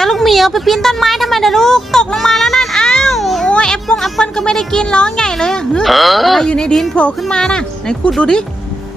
จะลูกหมีเอาไปปีนต้นไม้ทำไมเด้อลูกตกลงมาแล้วนั่นอ้าวโอ้ยแอปเปิ้ลแอปเปิ้ลก็ไม่ได้กินร้องใหญ่เลยอะเฮ้ยอะไรอยู่ในดินโผล่ขึ้นมาน่ะไหนขุดดูดิ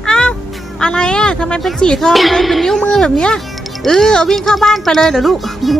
อ้าวอะไรอะทำไมเป็นสีทองเลยเป็นนิ้วมือแบบเนี้ยเออเอาวิ่งเข้าบ้านไปเลยเดี๋ยวลูกโอ้โห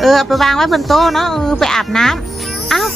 เออเอาไปวางไว้บนโต๊ะเนาะเออไปอาบน้ำอ้าว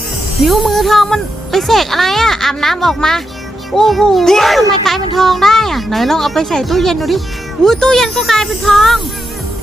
นิ้วมือทองมันไปเสกอะไรอะอาบน้ำออกมาโอ้โหทำไมกลายเป็นทองได้อะไหนลองเอาไปใส่ตู้เย็นดูดิอุ้ยตู้เย็นก็กลายเป็นทอง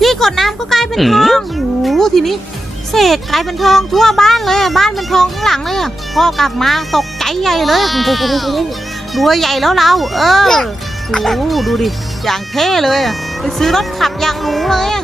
ที่กดน้ำก็กลายเป็นทองโอ้โหทีนี้ เศษกลายเป็นทองทั่วบ้านเลยอะบ้านเป็นทองข้างหลังเลยอะพ่อกลับมาตกใจใหญ่เลยโอ้โหรวยใหญ่แล้วเรา เออโอ้โหดูดิอย่างเท่เลยอะไปซื้อรถขับอย่างหรูเลยอะ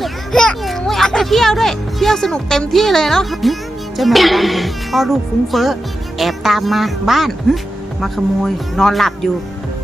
โอ้ยเอาไปเที่ยวด้วย เที่ยวสนุกเต็มที่เลยเนาะหึเจ้าแม่ดำเห็นพ่อลูกฟุ้งเฟ้อแอบตามมาบ้านหึมาขโมยนอนหลับอยู่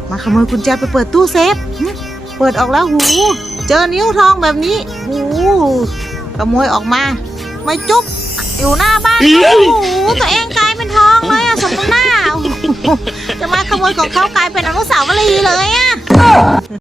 มาขโมยกุญแจไปเปิดตู้เซฟหึเปิดออกแล้วหู เจอนิ้วทองแบบนี้หูขโมยออกมา ไม่จุ๊บ อยู่หน้าบ้านโอ้โหตัวเองกลายเป็นทองเลยอะสมน้ำหน้าโอ้โหจะมาขโมยของเขากลายเป็นอนุสาวรีย์เลยอะ